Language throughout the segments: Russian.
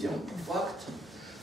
увидим факт,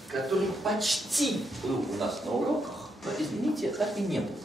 который почти был у нас на уроках, но, извините, так и не был.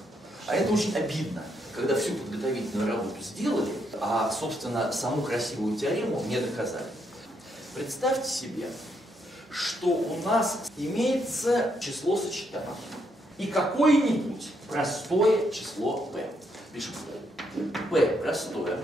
А это очень обидно, когда всю подготовительную работу сделали, а, собственно, саму красивую теорему не доказали. Представьте себе, что у нас имеется число сочетаний и какое-нибудь простое число p. Пишем p простое.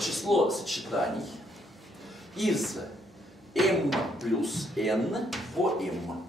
Число сочетаний из m плюс n по m.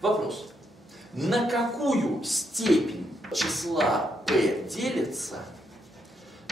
Вопрос. На какую степень числа p делится,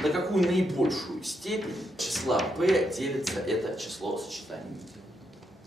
на какую наибольшую степень числа p делится это число сочетаний?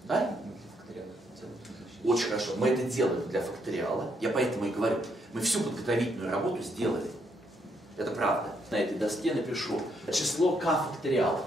Да? Очень хорошо. Мы это делаем для факториала. Я поэтому и говорю, мы всю подготовительную работу сделали. Это правда. На этой доске напишу число k факториал.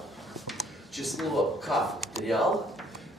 Число k факториал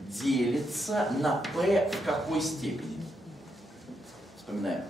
делится на p в какой степени? Вспоминаем.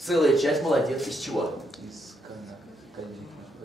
Целая часть, молодец, из чего? Из k на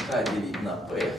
k делить на p.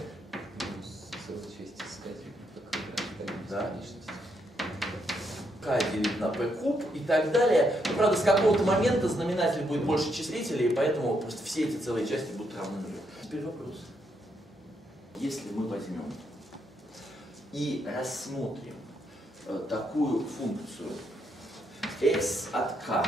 целая часть из k делить на Да. бесконечности. k делить на p куб и так далее. Но, правда, с какого-то момента знаменатель будет больше числителей, и поэтому просто все эти целые части будут равны нулю. Теперь вопрос. Если мы возьмем и рассмотрим э, такую функцию s от k,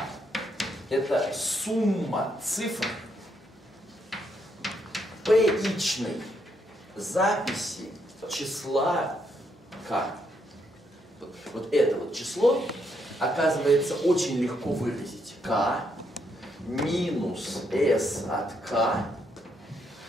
это сумма цифр p-ичной записи числа k. Вот, вот это вот число оказывается очень легко выразить. k минус s от k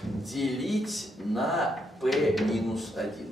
делить на p минус 1.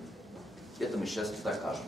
Это мы сейчас докажем.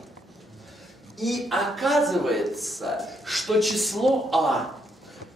И оказывается, что число а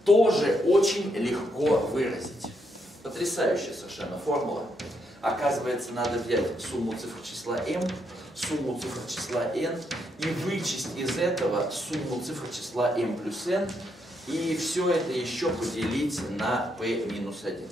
тоже очень легко выразить. Потрясающая совершенно формула. Оказывается, надо взять сумму цифр числа m, сумму цифр числа n и вычесть из этого сумму цифр числа m плюс n, и все это еще поделить на p минус 1.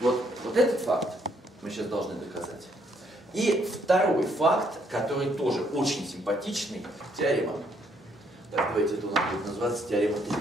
Вот, вот этот факт мы сейчас должны доказать. И второй факт, который тоже очень симпатичный, теорема. Так, давайте это у нас будет называться теорема 3.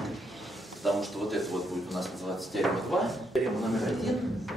Потому что вот это вот будет у нас называться теорема 2. Теорема номер один.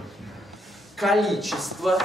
Количество,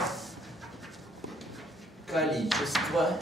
количество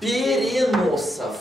переносов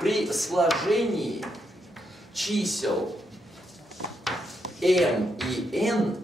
при сложении чисел m и n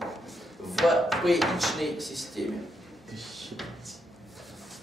в p-ичной системе.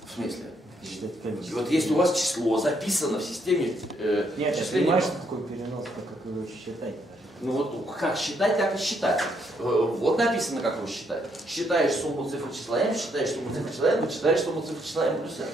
В смысле? И вот если у вас число записано в системе э, Нет, числения- что такое перенос, но как его считать? Ну вот как считать, так и считать. Э, Вот написано, как его считать. Считаешь сумму цифр числа m, считаешь сумму цифр числа n, вычитаешь сумму цифр числа m плюс n.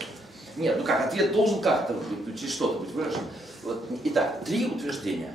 Нет, ну как, ответ должен как-то быть, через что-то быть выражен. Вот, итак, три утверждения.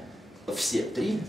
Все три,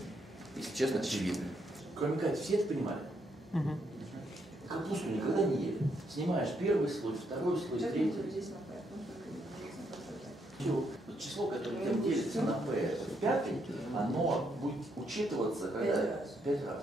если честно, очевидны. Кроме Кати, все это понимали? Капусту никогда не ели. Снимаешь первый слой, второй слой, третий. Все. Вот число, которое там делится на p в пятый, оно будет учитываться когда Пять раз.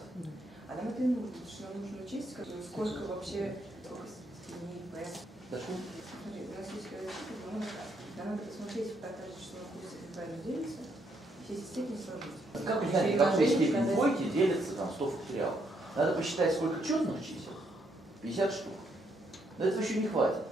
А нам это не нужно, потому что нам нужно учесть, как- сколько вообще степеней P. Дошло? Смотри, у нас есть нам надо посмотреть, как каждое число на курсе правильно делится, все эти степени сложить. Как вы знаете, в какой степени двойки делится там 100 факториалов? Надо посчитать, сколько четных чисел. 50 штук. Но этого еще не хватит.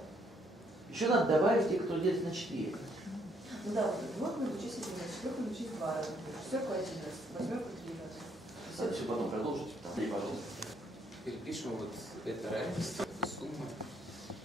Еще надо добавить те, которые делятся на 4. Ну да, вот двойку надо один раз, четверку надо два раза, шестерку один раз, восьмерку три раза. Надо все потом продолжить. Андрей, пожалуйста. Перепишем вот это равенство, это сумма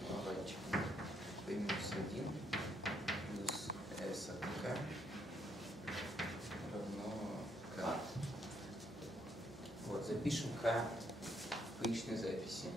лаванчика. P минус 1 плюс S от K равно K. Запишем K в личной записи.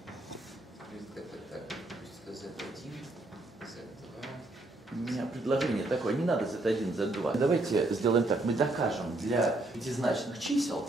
Как-то так. Пусть это Z1, Z2. У меня предложение такое, не надо Z1, Z2. Давайте сделаем так, мы докажем для пятизначных чисел,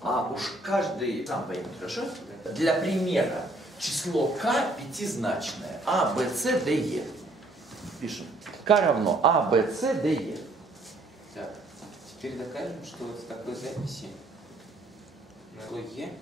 а уж каждый сам поймет, хорошо? Для примера, число k пятизначное, а, b, c, d, e. Пишем. k равно а, b, c, d, e. Так, теперь докажем, что вот в такой записи налог Е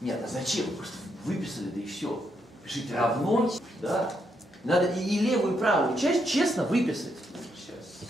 Нет, а зачем? Просто выписали, да и все. Пишите равно, да. Надо и, и левую, и правую часть честно выписать. Сейчас.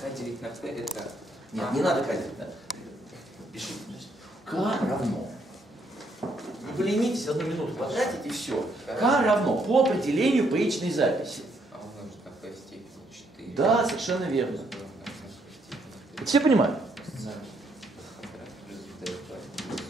К делить на P это... Нет, А. не надо ходить, да. Пишите. значит, К равно. Не поленитесь, одну минуту потратить и все. К равно по определению поичной записи. А умножить на P степени 4. Да, совершенно верно. На P Все понимают? квадрат плюс D плюс,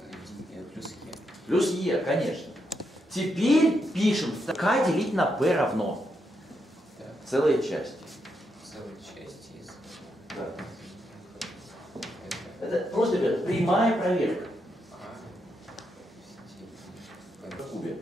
э, D, э, плюс Е. Плюс Е, конечно. Теперь пишем К делить на П равно. Так, Целая часть. целая часть из... Да. Это просто, ребята, прямая проверка. А в кубе.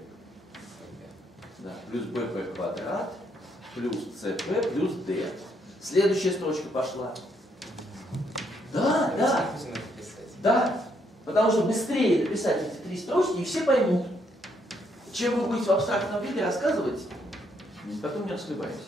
Да. Плюс БП квадрат, плюс ЦП, плюс Д. Следующая строчка пошла. Да, да, да. Потому что быстрее написать эти три строчки, и все поймут. Чем вы будете в абстрактном виде рассказывать, потом не расхлебаетесь.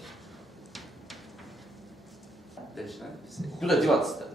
Дальше надо писать. Куда деваться-то?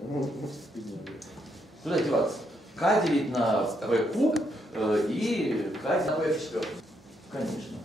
Куда деваться? К делить на P куб э, и К на в четвертом. Конечно.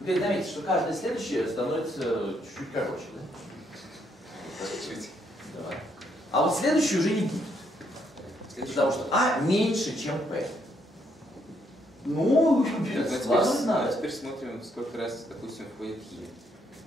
Теперь заметьте, что каждое следующее становится чуть-чуть короче, да? Чуть-чуть. Да. А вот следующий уже не будет. Потому что А меньше, чем П. Ну, Так, ну, теперь, смотрим, сколько раз, допустим, входит Е.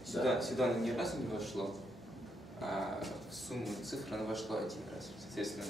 Сюда, сюда она ни разу не вошло, а в сумму цифр она вошла один раз. Соответственно,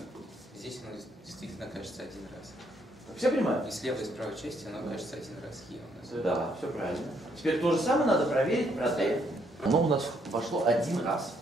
здесь она действительно окажется один раз. Все понимают? И с левой и с правой части она окажется один раз Е у нас. Да, все правильно. Теперь то же самое надо проверить про D. Оно у нас вошло один раз.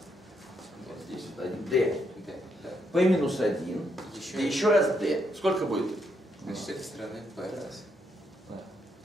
Вот здесь вот один D. Да, да. P минус один. Еще, И еще раз D. Сколько будет? значит, с этой стороны P раз.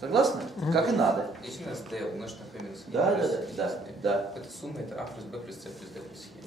Согласны? Как и надо. Здесь у нас D умножить на P минус 1 Да, да, да, да, да. Эта сумма это А плюс Б плюс С плюс D плюс Е.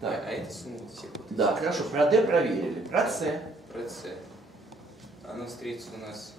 Да. А, а эта сумма вот всех вот Да, хорошо. Про D проверили. Про C. Про С. Она встретится у нас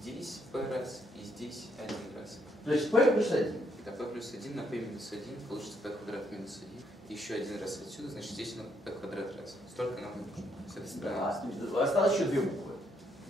здесь P раз и здесь один раз. То есть P плюс 1. Это P плюс 1 на P минус 1 получится P квадрат минус 1. Еще один раз отсюда, значит здесь на P квадрат раз. Столько нам нужно. С этой стороны. Да. Осталось еще две буквы.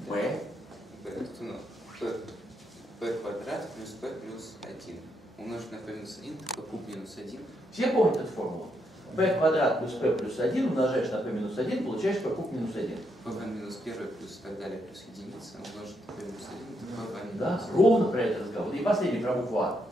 P. P, тут нас P, P квадрат плюс P плюс 1. Умножить на P минус 1, P куб минус 1. Все помнят эту формулу? P квадрат плюс P плюс 1 умножаешь на P минус 1, получаешь P куб минус 1. P минус 1 плюс и так далее плюс единица умножить на P минус 1, это P минус Да, 1. ровно про это разговор. И последний про букву А.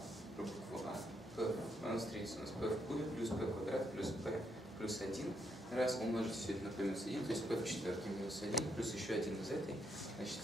P, она встретится у нас P в кубе плюс P квадрат плюс P плюс 1. Раз умножить все это на P минус 1, то есть P в четверке минус 1, плюс еще один из этой. Значит,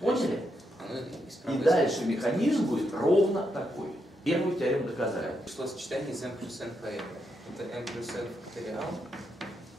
Поняли? Оно И дальше механизм будет ровно такой. Первую теорему доказали. Число сочетаний из m плюс n по. Это m плюс n факториал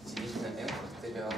делить на n факториал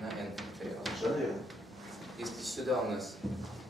на n факториал. Совершенно. Если сюда у нас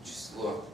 число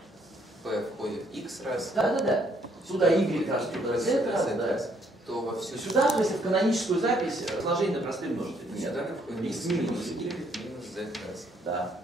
p входит x раз, Да-да-да. Сюда Y раз, туда Z раз, z да. то во всю Сюда, в смысле, в каноническую запись э, сложение на простые множители. сюда X минус y минус z раз. Да.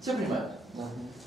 Все понимают?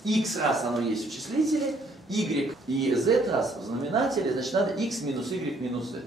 X раз оно есть в числителе, Y и Z раз в знаменателе, значит надо X минус Y минус Z.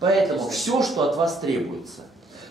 Поэтому все, что от вас требуется,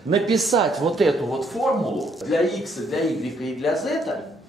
написать вот эту вот формулу для X, для Y и для Z,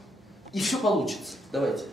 и все получится. Давайте.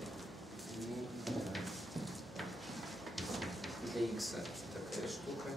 Ну, x такая штука.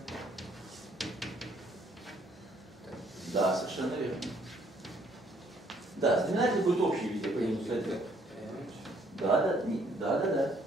Да, совершенно верно. Да, знаменатель будет общий везде, по минус 1. m, Да, да, не- да, да, да.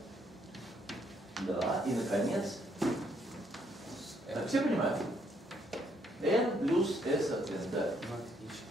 Да, и наконец, так, все понимают? n плюс s от n, да. Отлично.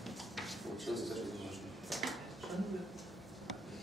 Получилось то, что нужно.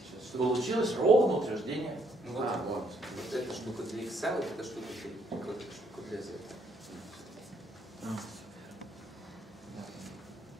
Сейчас, что Получилось ровно утверждение. Ну вот, А, вот. Вот эта штука для x, вот эта штука для, вот эта штука для z.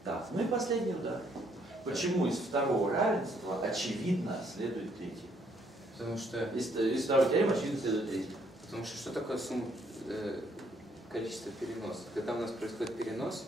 Так, ну и последний удар. Почему из второго равенства очевидно следует третий? Потому что, Из, из второй теоремы очевидно следует третий. потому что что такое сумма э, количества переноса? Когда у нас происходит перенос,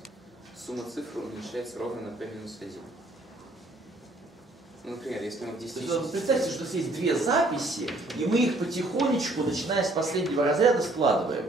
сумма цифр уменьшается ровно на p минус 1. Ну, например, если мы в То есть 10 вот представьте, что у нас есть две записи, и мы их потихонечку, начиная с последнего разряда, складываем.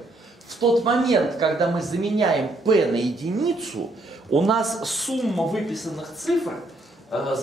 В тот момент, когда мы заменяем p на единицу, у нас сумма выписанных цифр э,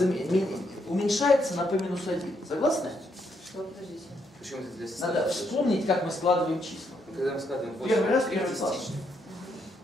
уменьшается на p минус 1. Согласны? Что, подождите. Почему это для Надо вспомнить, как мы складываем числа. Ну, Когда мы складываем 8, Первый раз, первый класс. частично.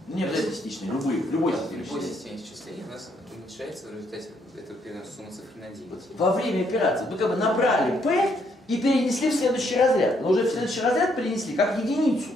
Не обязательно частичные, любые, любой системе любой у нас уменьшается в результате этого переноса суммы цифр на 9. Во время операции мы как бы набрали p и перенесли в следующий разряд. Но уже в следующий разряд перенесли как единицу.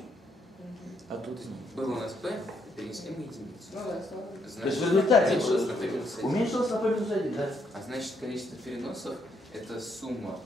А тут нет. Было у нас p, перенесли мы единицу. Ну да. Значит, То есть в результате уменьшилось на p минус 1. уменьшилось на p минус 1, да? А значит, количество переносов это сумма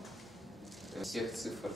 э, всех цифр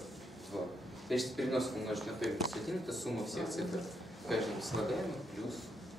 2. Количество переносов умножить на p минус 1 это сумма всех цифр в каждом слагаемом плюс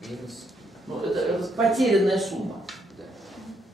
минус. Ну, это, это потерянная сумма.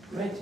Понимаете?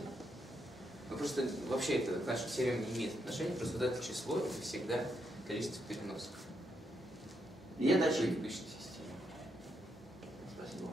Ну просто вообще это к нашей теореме не имеет отношения, просто вот это число это всегда количество переносов И это в обычной системе. Спасибо.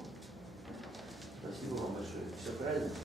Спасибо вам большое. Все правильно?